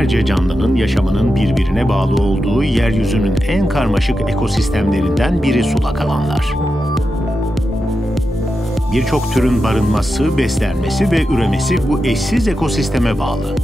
binlerce canlının yaşamının birbirine bağlı olduğu yeryüzünün en karmaşık ekosistemlerinden biri sulak alanlar. Birçok türün barınması, beslenmesi ve üremesi bu eşsiz ekosisteme bağlı.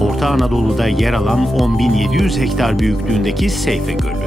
Orta Anadolu'da yer alan 10.700 hektar büyüklüğündeki Seyfe Gölü.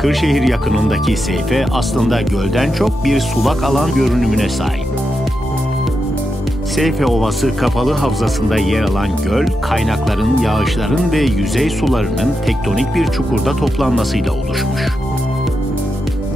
Kırşehir yakınındaki Seyfe aslında gölden çok bir sulak alan görünümüne sahip. Seyfe Ovası kapalı havzasında yer alan göl, kaynakların, yağışların ve yüzey sularının tektonik bir çukurda toplanmasıyla oluşmuş.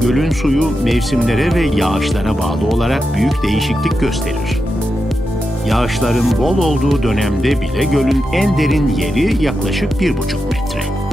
Gölün suyu mevsimlere ve yağışlara bağlı olarak büyük değişiklik gösterir. Yağışların bol olduğu dönemde bile gölün en derin yeri yaklaşık bir buçuk metre.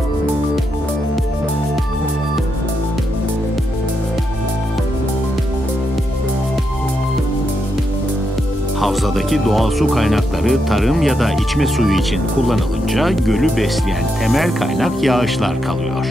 Havzadaki doğal su kaynakları tarım ya da içme suyu için kullanılınca gölü besleyen temel kaynak yağışlar kalıyor.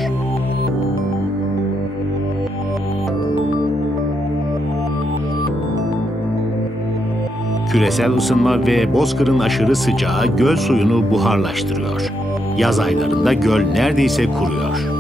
Küresel ısınma ve bozkırın aşırı sıcağı göl suyunu buharlaştırıyor. Yaz aylarında göl neredeyse kuruyor.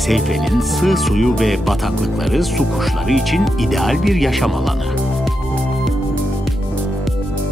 Seyfe'nin sığ suyu ve bataklıkları su kuşları için ideal bir yaşam alanı.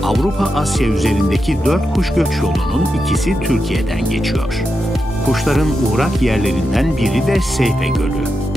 Avrupa-Asya üzerindeki dört kuş göç yolunun ikisi Türkiye'den geçiyor. Kuşların uğrak yerlerinden biri de Seyfe Gölü.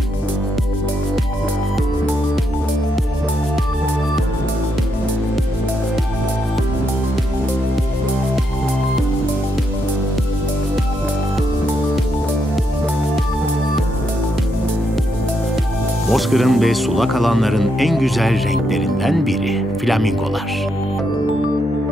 Bozkır'ın ve sulak alanların en güzel renklerinden biri flamingolar.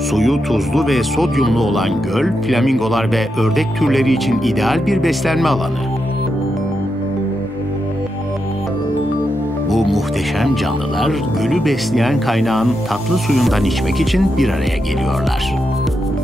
Suyu tuzlu ve sodyumlu olan göl, flamingolar ve ördek türleri için ideal bir beslenme alanı. Bu muhteşem canlılar gölü besleyen kaynağın tatlı suyundan içmek için bir araya geliyorlar.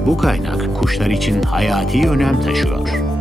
Bu kaynak kuşlar için hayati önem taşıyor.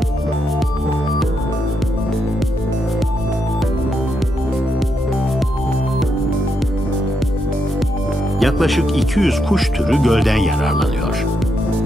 Yaklaşık 200 kuş türü gölden yararlanıyor.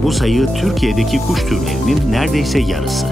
Bu sayı Türkiye'deki kuş türlerinin neredeyse yarısı.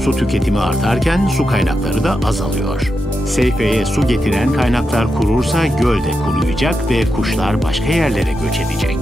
Su tüketimi artarken su kaynakları da azalıyor. Seyfe'ye su getiren kaynaklar kurursa göl de kuruyacak ve kuşlar başka yerlere göç edecek.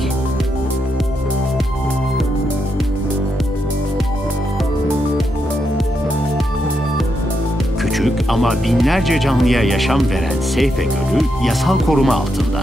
Küçük ama binlerce canlıya yaşam veren Seyfe Gölü yasal koruma altında.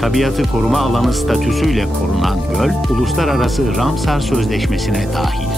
Tabiatı koruma alanı statüsüyle korunan göl, uluslararası Ramsar Sözleşmesi'ne dahil.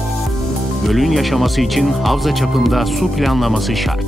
Gölün yaşaması için havza çapında su planlaması şart.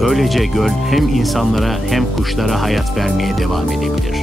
Böylece göl hem insanlara hem kuşlara hayat vermeye devam edebilir.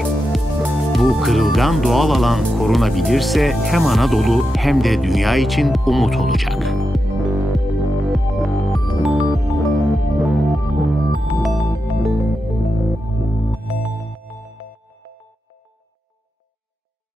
Bu kırılgan doğal alan korunabilirse hem Anadolu hem de dünya için umut olacak.